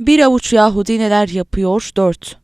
Bir avuç Yahudi neler yapıyor? 4.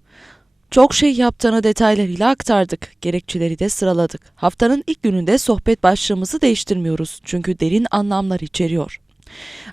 Çok şey yaptığını detaylarıyla aktardık. Gerekçeleri de sıraladık. Haftanın ilk gününde sohbet başlığımızı değiştirmiyoruz. Çünkü derin anlamlar içeriyor.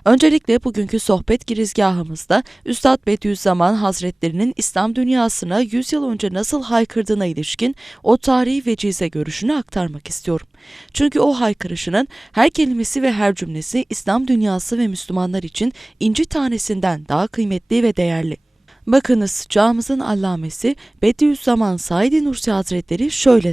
Öncelikle bugünkü sohbet girizgahımızda Üstad Bediüzzaman Hazretlerinin İslam dünyasına 100 yıl önce nasıl haykırdığına ilişkin o tarihi vecize görüşünü aktarmak istiyorum. Çünkü o haykırışının her kelimesi ve her cümlesi İslam dünyası ve Müslümanlar için inci tanesinden daha kıymetli ve değerli. Bakınız çağımızın allamesi Bediüzzaman Said Nursi Hazretleri şöyle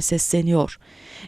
sesleniyor.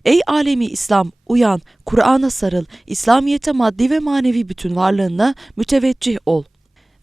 Ey alemi İslam uyan, Kur'an'a sarıl, İslamiyete maddi ve manevi bütün varlığına müteveccih ol.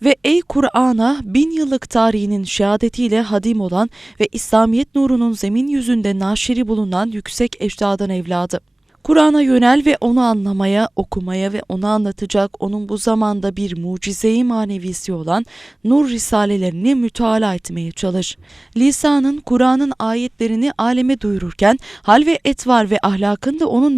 Ve ey Kur'an'a bin yıllık tarihinin şehadetiyle hadim olan ve İslamiyet nurunun zemin yüzünde naşiri bulunan yüksek ecdadın evladı. Kur'an'a yönel ve onu anlamaya, okumaya ve onu anlatacak onun bu zamanda bir mucizeyi manevisi olan nur risalelerini mütalaa etmeye çalış. Lisanın Kur'an'ın ayetlerini aleme duyururken hal ve etvar ve ahlakın da onun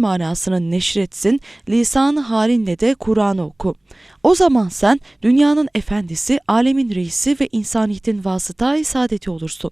manasını neşretsin, lisanı halinle de Kur'an'ı oku. O zaman sen dünyanın efendisi, alemin reisi ve insaniyetin vasıta saadeti olursun.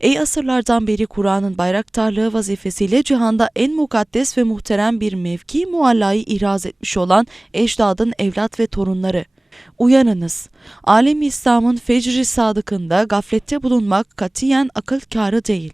Ey asırlardan beri Kur'an'ın bayraktarlığı vazifesiyle cihanda en mukaddes ve muhterem bir mevki muallayı ihraz etmiş olan ecdadın evlat ve torunları. Uyanınız. Alem İslam'ın fecri sadıkında gaflette bulunmak katiyen akıl kârı değil.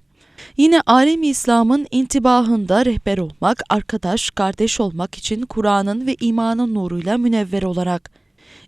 Yine alem İslam'ın intibahında rehber olmak, arkadaş, kardeş olmak için Kur'an'ın ve imanın nuruyla münevver olarak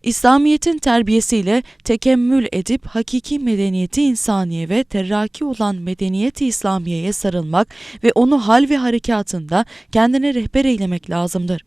İslamiyet'in terbiyesiyle tekemmül edip hakiki medeniyeti insaniye ve terraki olan medeniyeti İslamiye'ye sarılmak ve onu hal ve harekatında kendine rehber eylemek lazımdır.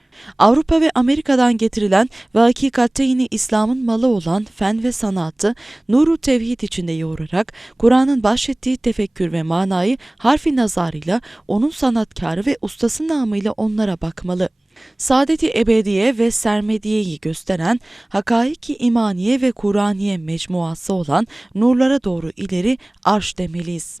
Avrupa ve Amerika'dan getirilen ve hakikatte yine İslam'ın malı olan fen ve sanatı nuru tevhid içinde yoğurarak Kur'an'ın bahşettiği tefekkür ve manayı harfi nazarıyla onun sanatkarı ve ustası namıyla onlara bakmalı saadeti ebediye ve sermediyeyi gösteren hakaiki imaniye ve Kur'aniye mecmuası olan nurlara doğru ileri arş demeliyiz.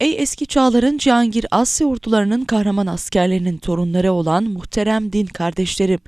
Ey eski çağların Cihangir Asya ordularının kahraman askerlerinin torunları olan muhterem din kardeşlerim.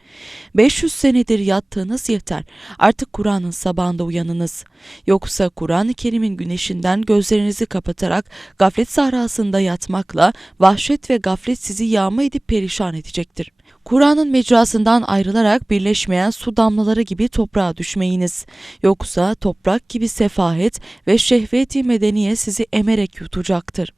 500 senedir yattığınız yeter. Artık Kur'an'ın sabahında uyanınız. Yoksa Kur'an-ı Kerim'in güneşinden gözlerinizi kapatarak gaflet sahrasında yatmakla vahşet ve gaflet sizi yağma edip perişan edecektir. Kur'an'ın mecrasından ayrılarak birleşmeyen su damlaları gibi toprağa düşmeyiniz. Yoksa toprak gibi sefahet ve şehveti medeniye sizi emerek yutacaktır.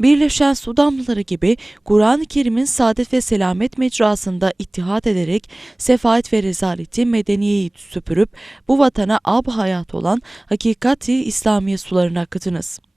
Birleşen su damlaları gibi Kur'an-ı Kerim'in saadet ve selamet mecrasında ittihat ederek sefaat ve rezaleti medeniyeyi süpürüp bu vatana ab hayat olan hakikati İslamiye sularına akıtınız.''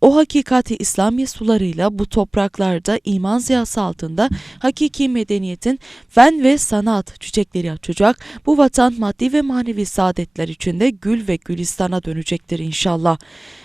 O hakikati İslamiye sularıyla bu topraklarda iman ziyası altında hakiki medeniyetin fen ve sanat çiçekleri açacak. Bu vatan maddi ve manevi saadetler içinde gül ve gülistana dönecektir inşallah.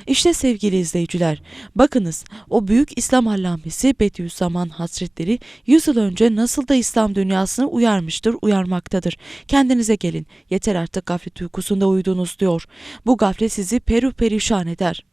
İşte sevgili izleyiciler, bakınız o büyük İslam allamesi Bediüzzaman Hazretleri 100 yıl önce nasıl da İslam dünyasını uyarmıştır, uyarmaktadır. Kendinize gelin, yeter artık gaflet uykusunda uyudunuz diyor. Bu gaflet sizi peru perişan eder.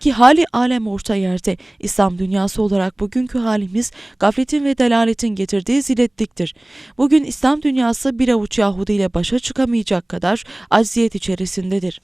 Ki hali alem orta yerde İslam dünyası olarak bugünkü halimiz gafletin ve delaletin getirdiği ziletliktir. Bugün İslam dünyası bir avuç Yahudi ile başa çıkamayacak kadar acziyet içerisindedir.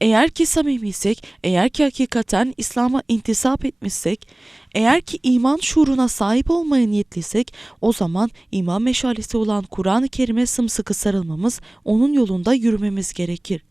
Eğer ki samimiysek, eğer ki hakikaten İslam'a intisap etmişsek, eğer ki iman şuuruna sahip olmaya niyetliysek, o zaman iman meşalesi olan Kur'an-ı Kerim'e sımsıkı sarılmamız, onun yolunda yürümemiz gerekir.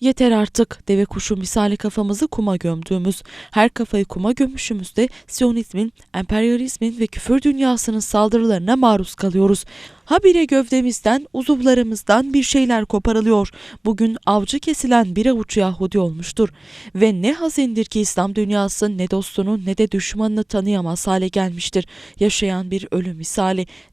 Yeter artık deve kuşu misali kafamızı kuma gömdüğümüz, her kafayı kuma gömüşümüzde Siyonizmin, emperyalizmin ve küfür dünyasının saldırılarına maruz kalıyoruz. Habire gövdemizden, uzuvlarımızdan bir şeyler koparılıyor. Bugün avcı kesilen bir avuç Yahudi olmuştur. Ve ne hazindir ki İslam dünyası ne dostunu ne de düşmanını tanıyamaz hale gelmiştir. Yaşayan bir ölü misali.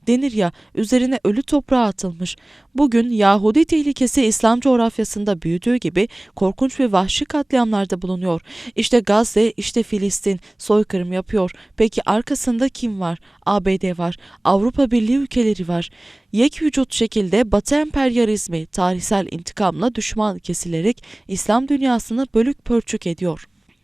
Denir ya üzerine ölü toprağa atılmış. Bugün Yahudi tehlikesi İslam coğrafyasında büyüdüğü gibi korkunç ve vahşi katliamlarda bulunuyor. İşte Gazze, işte Filistin soykırım yapıyor. Peki arkasında kim var? ABD var, Avrupa Birliği ülkeleri var yek vücut şekilde Batı emperyalizmi tarihsel intikamla düşman kesilerek İslam dünyasını bölük pörçük ediyor.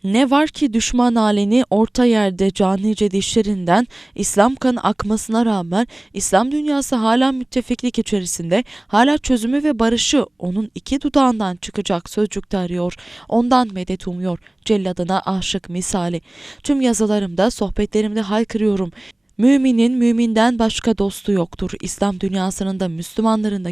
Ne var ki düşman aleni orta yerde canice dişlerinden İslam kanı akmasına rağmen İslam dünyası hala müttefiklik içerisinde, hala çözümü ve barışı onun iki dudağından çıkacak sözcükte arıyor. Ondan medet umuyor. Celladına aşık misali. Tüm yazılarımda, sohbetlerimde haykırıyorum. Müminin müminden başka dostu yoktur. İslam dünyasının da Müslümanların da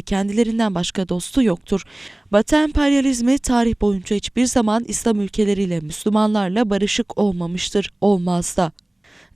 kendilerinden başka dostu yoktur. Batı emperyalizmi tarih boyunca hiçbir zaman İslam ülkeleriyle Müslümanlarla barışık olmamıştır. Olmaz da.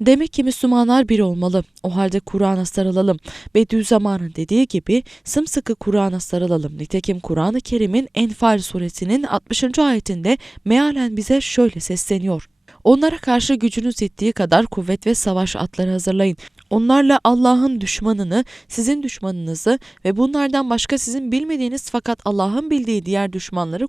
Demek ki Müslümanlar bir olmalı. O halde Kur'an'a sarılalım. Bediüzzaman'ın dediği gibi sımsıkı Kur'an'a sarılalım. Nitekim Kur'an-ı Kerim'in Enfal suresinin 60. ayetinde mealen bize şöyle sesleniyor. Onlara karşı gücünüz yettiği kadar kuvvet ve savaş atları hazırlayın. Onlarla Allah'ın düşmanını, sizin düşmanınızı ve bunlardan başka sizin bilmediğiniz fakat Allah'ın bildiği diğer düşmanları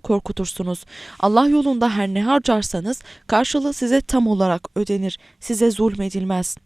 korkutursunuz. Allah yolunda her ne harcarsanız karşılığı size tam olarak ödenir. Size zulmedilmez.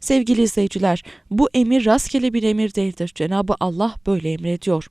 Sevgili izleyiciler, bu emir rastgele bir emir değildir. Cenabı Allah böyle emrediyor.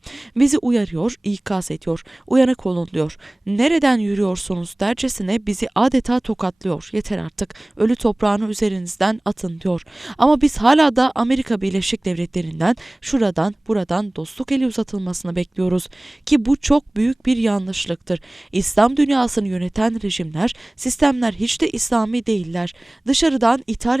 Bizi uyarıyor, ikaz ediyor. Uyanık olun diyor. Nereden yürüyorsunuz dercesine bizi adeta tokatlıyor. Yeter artık. Ölü toprağını üzerinizden atın diyor. Ama biz hala da Amerika Birleşik Devletleri'nden şuradan buradan dostluk eli uzatılmasını bekliyoruz. Ki bu çok büyük bir yanlışlıktır. İslam dünyasını yöneten rejimler, sistemler hiç de İslami değiller. Dışarıdan ithal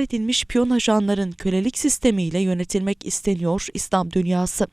edilmiş piyon ajanların kölelik sistemiyle yönetilmek isteniyor İslam dünyası.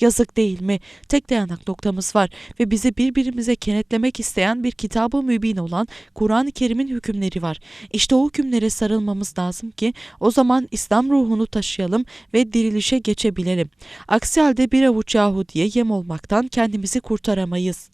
Yazık değil mi? Tek dayanak noktamız var ve bizi birbirimize kenetlemek isteyen bir kitabı mübin olan Kur'an-ı Kerim'in hükümleri var. İşte o hükümlere sarılmamız lazım ki o zaman İslam ruhunu taşıyalım ve dirilişe geçebilelim. Aksi halde bir avuç Yahudiye yem olmaktan kendimizi kurtaramayız.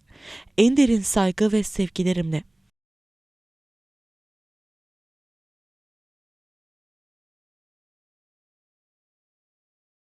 En derin saygı ve sevgilerimle.